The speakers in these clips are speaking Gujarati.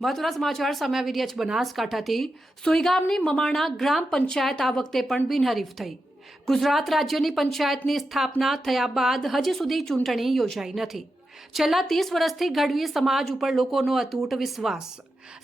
મહત્વના સમાચાર સામે આવી રહ્યા છે બનાસકાંઠાથી. સુઈગામની મમાણા ગ્રામ પંચાયત આ વખતે પણ બિનહરીફ થઈ. ગુજરાત રાજ્યની પંચાયતની સ્થાપના થયા બાદ હજી સુધી ચૂંટણી યોજાઈ નથી. છેલ્લા ત્રીસ વર્ષથી ગઢવી સમાજ ઉપર લોકોનો અતૂટ વિશ્વાસ.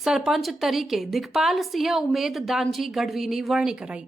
સરપંચ તરીકે દિગપાલસિંહ ઉમેદ દાનજી ગઢવીની વરણી કરાઈ.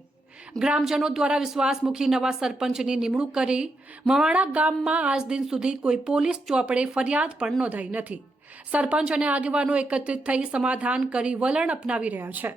ગ્રામજનો દ્વારા વિશ્વાસમુખી નવા સરપંચની નિમણૂક કરી. મવાણા ગામમાં આજ દિન સુધી કોઈ પોલીસ ચોપડે ફરિયાદ પણ નોંધાઈ નથી. સરપંચ અને આગેવાનો એકત્રિત થઈ સમાધાન કરી વલણ અપનાવી રહ્યા છે.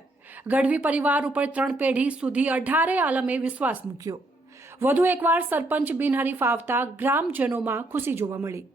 ગઢવી પરિવાર ઉપર ત્રણ પેઢી સુધી અઢારે આલમે વિશ્વાસ મૂક્યો. વધુ એકવાર સરપંચ બિનહરીફ આવતા ગ્રામજનોમાં ખુશી જોવા મળી.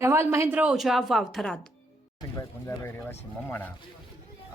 અહેવાલ મહેન્દ્ર ઓઝા વાવથરાદ ભાઈ પુંજાભાઈ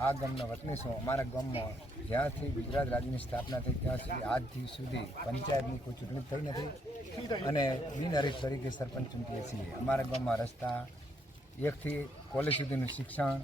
આ ગામના વતની છું. અમારા ગામમાં જ્યાંથી ગુજરાત રાજ્યની સ્થાપના થઈ ત્યાં સુધી આજથી સુધી પંચાયતની કોઈ ચૂંટણી થઈ નથી. અને બિનહરીફ તરીકે સરપંચ ચૂંટીએ છીએ. અમારા ગામમાં રસ્તા એકથી કોલેજ સુધીનું શિક્ષણ,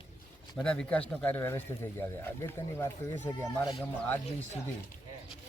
બધા વિકાસનો કાર્ય વ્યવસ્થિત થઈ ગયા છે. અગત્યની વાત તો એ છે કે અમારા ગામમાં આજ દિવસ સુધી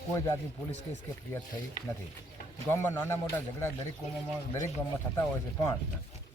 કોઈ જાતની પોલીસ કેસ કે ફરિયાદ થઈ નથી. ગામમાં નાના મોટા ઝઘડા દરેક ગામોમાં, દરેક ગામમાં થતા હોય છે, પણ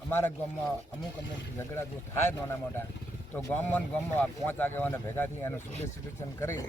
અમારા ગામમાં અમુક અમુક ઝઘડા જો થાય નાના મોટા, તો ગામમાં ગામમાં પાંચ આગેવાને ભેગા થઈ એનું સુલેહ સૂચન કરી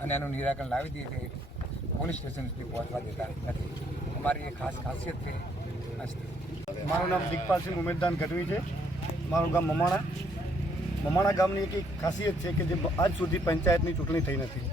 અને એનું નિરાકરણ લાવી દઈએ છે. પોલીસ સ્ટેશન સુધી પહોંચવા દેતા નથી. અમારી એ ખાસ ખાસિયત છે. મારું નામ દિગપાલસિંહ ઉમેદદાન ગઢવી છે. મારું ગામ મમાણા. મમાણા ગામની એક ખાસિયત છે કે જે આજ સુધી પંચાયતની ચૂંટણી થઈ નથી.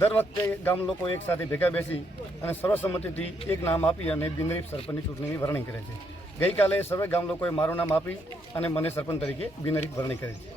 દર વખતે ગામ લોકો એક સાથે ભેગા બેસી અને સર્વસંમતિથી એક નામ આપી અને બિનરીફ સરપંચની ચૂંટણીની વરણી કરે છે. ગઈકાલે સર્વે ગામ લોકોએ મારું નામ આપી અને મને સરપંચ તરીકે બિનરીફ વરણી કરી છે.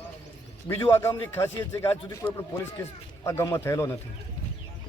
બીજું આ ગામની ખાસિયત છે કે આજ સુધી કોઈ પણ પોલીસ કેસ આ ગામમાં થયેલો નથી.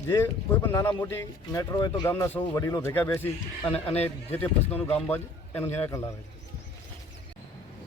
જે કોઈ પણ નાના મોટી મેટ્રો હોય તો ગામના સૌ વડીલો ભેગા બેસી અને અને જે તે પ્રશ્નોનું ગામમાં જ એનું નિરાકરણ લાવે છે.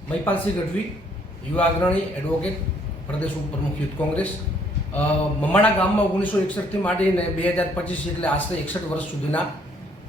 મહિપાલસિંહ ગઢવી, યુવા અગ્રણી એડવોકેટ પ્રદેશ ઉપપ્રમુખ યુથ કોંગ્રેસ. મમાણા ગામમાં ઓગણીસો એકસઠથી માંડીને બે હજાર પચીસ એટલે આશરે એકસઠ વર્ષ સુધીના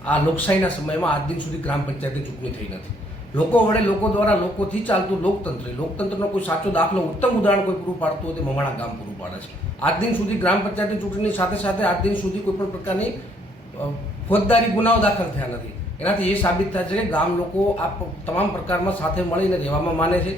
આ લોકશાહીના સમયમાં આજ દિન સુધી ગ્રામ પંચાયતની ચૂંટણી થઈ નથી. લોકો વડે લોકો દ્વારા લોકોથી ચાલતું લોકતંત્ર લોકતંત્રનો કોઈ સાચો દાખલો, ઉત્તમ ઉદાહરણ કોઈ પૂરું પાડતું હોય તે મમાણા ગામ પૂરું પાડે છે. આજ દિન સુધી ગ્રામ પંચાયતની ચૂંટણીની સાથે સાથે આજ દિન સુધી કોઈ પણ પ્રકારની ફોજદારી ગુનાઓ દાખલ થયા નથી. એનાથી એ સાબિત થાય છે કે ગામ લોકો આ તમામ પ્રકારમાં સાથે મળીને રહેવામાં માને છે.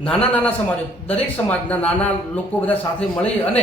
નાના નાના સમાજો, દરેક સમાજના નાના લોકો બધા સાથે મળી અને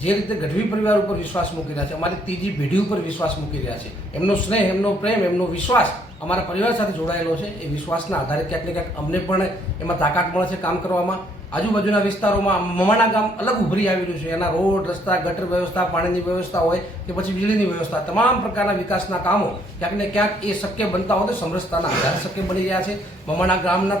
જે રીતે ગઢવી પરિવાર ઉપર વિશ્વાસ મૂકી રહ્યા છે, અમારી ત્રીજી પેઢી ઉપર વિશ્વાસ મૂકી રહ્યા છે. એમનો સ્નેહ, એમનો પ્રેમ, એમનો વિશ્વાસ અમારા પરિવાર સાથે જોડાયેલો છે. એ વિશ્વાસના આધારે ક્યાંક ને ક્યાંક અમને પણ એમાં તાકાત મળે છે કામ કરવામાં. આજુબાજુના વિસ્તારોમાં મમાણા ગામ અલગ ઉભરી રહ્યું છે. એના રોડ, રસ્તા, ગટર વ્યવસ્થા, પાણીની વ્યવસ્થા હોય કે પછી વીજળીની વ્યવસ્થા, તમામ પ્રકારના વિકાસના કામો ક્યાંક ને ક્યાંક એ શક્ય બનતા હોય તો સમરસતાના આધારે શક્ય બની રહ્યા છે. મમાણા ગામના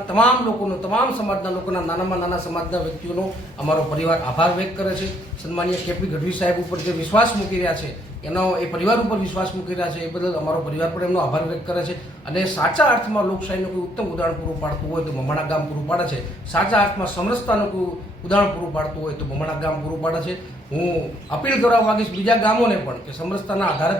તમામ લોકોનો, તમામ સમાજના લોકોના, નાનામાં નાના સમાજના વ્યક્તિઓનો અમારો પરિવાર આભાર વ્યક્ત કરે છે. સન્માનીય કેપી ગઢવી સાહેબ ઉપર જે વિશ્વાસ મૂકી રહ્યા છે એનો એ પરિવાર ઉપર વિશ્વાસ મૂકી રહ્યા છે, એ બદલ અમારો પરિવાર પણ એમનો આભાર વ્યક્ત કરે છે. અને સાચા અર્થમાં લોકશાહીનું કોઈ ઉત્તમ ઉદાહરણ પૂરું પાડતું હોય તો મમાણા ગામ પૂરું પાડે છે. સાચા અર્થમાં સમરસતાનું કોઈ ઉદાહરણ પૂરું પાડતું હોય તો મમાણા ગામ પૂરું પાડે છે. હું અપીલ કરવા માંગીશ બીજા ગામોને પણ કે સમરસતાના આધારે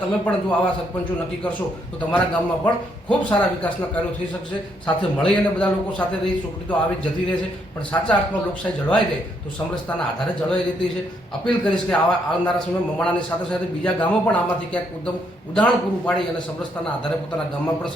તમે પણ જો આવા સરપંચો નક્કી કરશો, તો તમારા ગામમાં પણ ખૂબ સારા વિકાસના કાર્યો થઈ શકશે. સાથે મળી અને બધા લોકો સાથે રહી ચૂંટણી તો આવી જતી રહેશે. પણ સાચા અર્થમાં લોકશાહી જળવાઈ રહે, તો સમરસતાના આધારે જળવાઈ રહેતી છે. અપીલ કરીશ કે આવા આવનારા સમયમાં મમણાની સાથે સાથે બીજા ગામો પણ આમાંથી ક્યાંક ઉદ્દમ ઉદાહરણ પૂરું પાડી અને સમરસતાના આધારે પોતાના ગામમાં પણ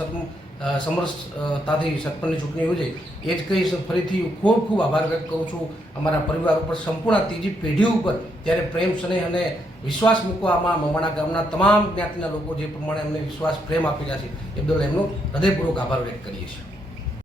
સમરસતાથી સરપંચની ચૂંટણી યોજાઈ એ જ કહીશ, ફરીથી ખૂબ ખૂબ આભાર વ્યક્ત કરું છું. અમારા પરિવાર ઉપર સંપૂર્ણ ત્રીજી પેઢી ઉપર ત્યારે પ્રેમ, સ્નેહ અને વિશ્વાસ મૂકવામાં મમાણા ગામના તમામ જ્ઞાતિના લોકો જે પ્રમાણે અમને વિશ્વાસ, પ્રેમ આપી રહ્યા છે, એ બદલ એમનો હૃદયપૂર્વક આભાર વ્યક્ત કરીએ છીએ.